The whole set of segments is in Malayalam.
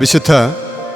വിശുദ്ധ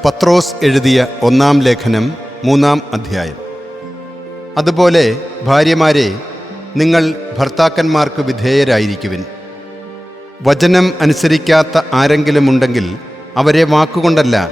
പത്രോസ് എഴുതിയ ഒന്നാം ലേഖനം മൂന്നാം അധ്യായം. അതുപോലെ ഭാര്യമാരെ നിങ്ങൾ ഭർത്താക്കന്മാർക്ക് വിധേയരായിരിക്കുവിൻ. വചനം അനുസരിക്കാത്ത ആരെങ്കിലും ഉണ്ടെങ്കിൽ അവരെ വാക്കുകൊണ്ടല്ല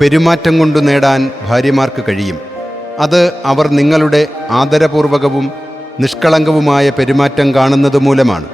പെരുമാറ്റം കൊണ്ടു നേടാൻ ഭാര്യമാർക്ക് കഴിയും. അത് അവർ നിങ്ങളുടെ ആദരപൂർവകവും നിഷ്കളങ്കവുമായ പെരുമാറ്റം കാണുന്നത് മൂലമാണ്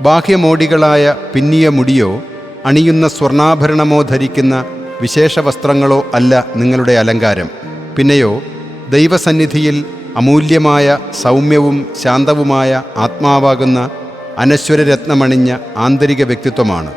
ബാഹ്യമോടികളായ പിന്നിയ മുടിയോ അണിയുന്ന സ്വർണാഭരണമോ ധരിക്കുന്ന വിശേഷ വസ്ത്രങ്ങളോ അല്ല നിങ്ങളുടെ അലങ്കാരം. പിന്നെയോ ദൈവസന്നിധിയിൽ അമൂല്യമായ സൗമ്യവും ശാന്തവുമായ ആത്മാവാകുന്ന അനശ്വരരത്നമണിഞ്ഞ ആന്തരിക വ്യക്തിത്വമാണ്.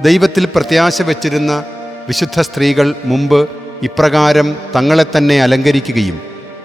ദൈവത്തിൽ പ്രത്യാശ വച്ചിരുന്ന വിശുദ്ധ സ്ത്രീകൾ മുമ്പ് ഇപ്രകാരം തങ്ങളെ തന്നെ അലങ്കരിക്കുകയും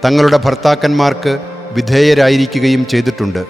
തങ്ങളുടെ ഭർത്താക്കന്മാർക്ക് വിധേയരായിരിക്കുകയും ചെയ്തിട്ടുണ്ട്.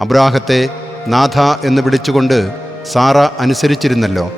അബ്രാഹത്തെ നാഥ എന്ന് വിളിച്ചുകൊണ്ട് സാറ അനുസരിച്ചിരുന്നല്ലോ.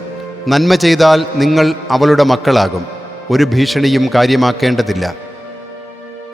നന്മ ചെയ്താൽ നിങ്ങൾ അവളുടെ മക്കളാകും. ഒരു ഭീഷണിയും കാര്യമാക്കേണ്ടതില്ല.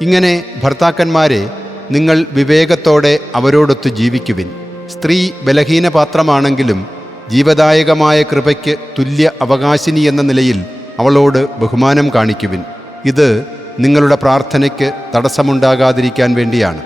ഇങ്ങനെ ഭർത്താക്കന്മാരെ നിങ്ങൾ വിവേകത്തോടെ അവരോടൊത്ത് ജീവിക്കുവിൻ. സ്ത്രീ ബലഹീന പാത്രമാണെങ്കിലും ജീവദായകമായ കൃപയ്ക്ക് തുല്യ അവകാശിനി എന്ന നിലയിൽ അവളോട് ബഹുമാനം കാണിക്കുവിൻ. ഇത് നിങ്ങളുടെ പ്രാർത്ഥനയ്ക്ക് തടസ്സമുണ്ടാകാതിരിക്കാൻ വേണ്ടിയാണ്.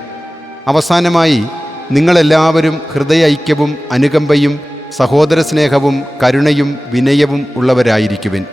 അവസാനമായി നിങ്ങളെല്ലാവരും ഹൃദയ ഐക്യവും അനുകമ്പയും സഹോദര സ്നേഹവും കരുണയും വിനയവും ഉള്ളവരായിരിക്കുവിൻ.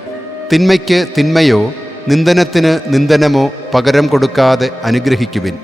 തിന്മയ്ക്ക് തിന്മയോ നിന്ദനത്തിന് നിന്ദനമോ പകരം കൊടുക്കാതെ അനുഗ്രഹിക്കുവിൻ.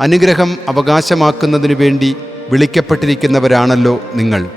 അനുഗ്രഹം അവകാശമാക്കുന്നതിനു വേണ്ടി വിളിക്കപ്പെട്ടിരിക്കുന്നവരാണല്ലോ നിങ്ങൾ.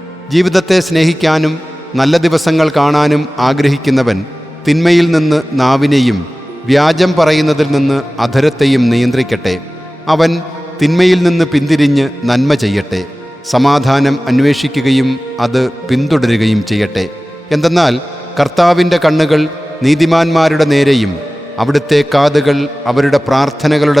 ജീവിതത്തെ സ്നേഹിക്കാനും നല്ല ദിവസങ്ങൾ കാണാനും ആഗ്രഹിക്കുന്നവൻ തിന്മയിൽ നിന്ന് നാവിനെയും വ്യാജം പറയുന്നതിൽ നിന്ന് അധരത്തെയും നിയന്ത്രിക്കട്ടെ. അവൻ തിന്മയിൽ നിന്ന് പിന്തിരിഞ്ഞ് നന്മ ചെയ്യട്ടെ. സമാധാനം അന്വേഷിക്കുകയും അത് പിന്തുടരുകയും ചെയ്യട്ടെ. എന്തെന്നാൽ കർത്താവിന്റെ കണ്ണുകൾ നീതിമാന്മാരുടെ നേരെയും അവിടുത്തെ കാതുകൾ അവരുടെ പ്രാർത്ഥനകളുടെ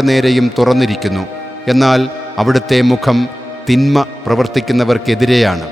നേരെയും തുറന്നിരിക്കുന്നു. എന്നാൽ അവിടുത്തെ മുഖം തിന്മ പ്രവർത്തിക്കുന്നവർക്കെതിരെയാണ്.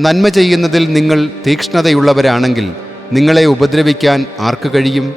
നന്മ ചെയ്യുന്നതിൽ നിങ്ങൾ തീക്ഷ്ണതയുള്ളവരാണെങ്കിൽ നിങ്ങളെ ഉപദ്രവിക്കാൻ ആർക്ക് കഴിയും?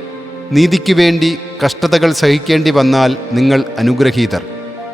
നീതിക്ക് വേണ്ടി കഷ്ടതകൾ സഹിക്കേണ്ടി വന്നാൽ നിങ്ങൾ അനുഗ്രഹീതർ.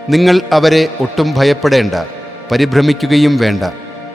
നിങ്ങൾ അവരെ ഒട്ടും ഭയപ്പെടേണ്ട. പരിഭ്രമിക്കുകയും വേണ്ട.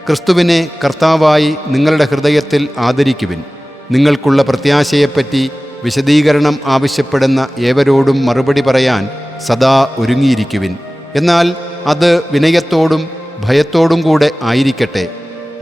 ക്രിസ്തുവിനെ കർത്താവായി നിങ്ങളുടെ ഹൃദയത്തിൽ ആദരിക്കുവിൻ. നിങ്ങൾക്കുള്ള പ്രത്യാശയെപ്പറ്റി വിശദീകരണം ആവശ്യപ്പെടുന്ന ഏവരോടും മറുപടി പറയാൻ സദാ ഒരുങ്ങിയിരിക്കുവിൻ. എന്നാൽ അത് വിനയത്തോടും ഭയത്തോടും കൂടെ ആയിരിക്കട്ടെ.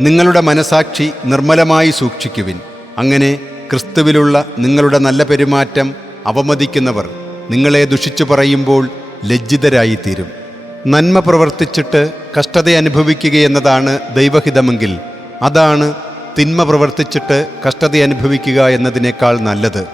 നിങ്ങളുടെ മനസാക്ഷി നിർമ്മലമായി സൂക്ഷിക്കുവിൻ. അങ്ങനെ ക്രിസ്തുവിലുള്ള നിങ്ങളുടെ നല്ല പെരുമാറ്റം അവമതിക്കുന്നവർ നിങ്ങളെ ദുഷിച്ചു പറയുമ്പോൾ ലജ്ജിതരായിത്തീരും. നന്മ പ്രവർത്തിച്ചിട്ട് കഷ്ടത അനുഭവിക്കുക എന്നതാണ് ദൈവഹിതമെങ്കിൽ അതാണ് തിന്മ പ്രവർത്തിച്ചിട്ട് കഷ്ടത അനുഭവിക്കുക എന്നതിനേക്കാൾ നല്ലത്.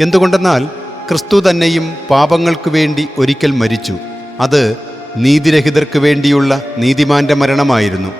എന്തുകൊണ്ടെന്നാൽ ക്രിസ്തു തന്നെയും പാപങ്ങൾക്ക് വേണ്ടി ഒരിക്കൽ മരിച്ചു. അത് നീതിരഹിതർക്ക് വേണ്ടിയുള്ള നീതിമാന്റെ മരണമായിരുന്നു.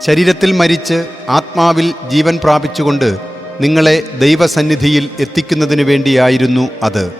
ശരീരത്തിൽ മരിച്ച് ആത്മാവിൽ ജീവൻ പ്രാപിച്ചുകൊണ്ട് നിങ്ങളെ ദൈവസന്നിധിയിൽ എത്തിക്കുന്നതിനു വേണ്ടിയായിരുന്നു അത്.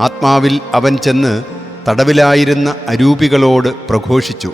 ആത്മാവിൽ അവൻ ചെന്ന് തടവിലായിരുന്ന അരൂപികളോട് പ്രഘോഷിച്ചു.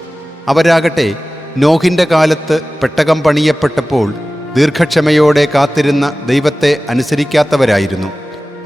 അവരാകട്ടെ നോഹിന്റെ കാലത്ത് പെട്ടകം പണിയപ്പെട്ടപ്പോൾ ദീർഘക്ഷമയോടെ കാത്തിരുന്ന ദൈവത്തെ അനുസരിക്കാത്തവരായിരുന്നു.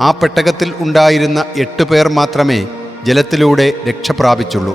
ആ പെട്ടകത്തിൽ ഉണ്ടായിരുന്ന എട്ട് പേർ മാത്രമേ ജലത്തിലൂടെ രക്ഷപ്രാപിച്ചുള്ളൂ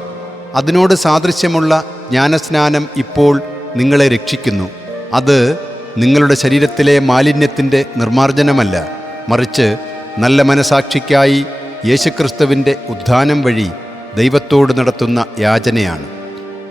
അതിനോട് സാദൃശ്യമുള്ള ജ്ഞാനസ്നാനം ഇപ്പോൾ നിങ്ങളെ രക്ഷിക്കുന്നു. അത് നിങ്ങളുടെ ശരീരത്തിലെ മാലിന്യത്തിന്റെ നിർമ്മാർജനമല്ല. മറിച്ച് നല്ല മനസാക്ഷിക്കായി യേശുക്രിസ്തുവിന്റെ ഉദ്ധാനം വഴി ദൈവത്തോട് നടത്തുന്ന യാചനയാണ്.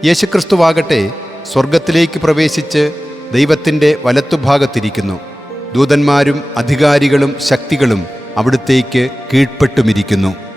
യേശുക്രിസ്തുവാകട്ടെ സ്വർഗത്തിലേക്ക് പ്രവേശിച്ച് ദൈവത്തിന്റെ വലത്തുഭാഗത്തിരിക്കുന്നു. ദൂതന്മാരും അധികാരികളും ശക്തികളും അവിടുത്തേക്ക് കീഴ്പ്പെട്ടുമിരിക്കുന്നു.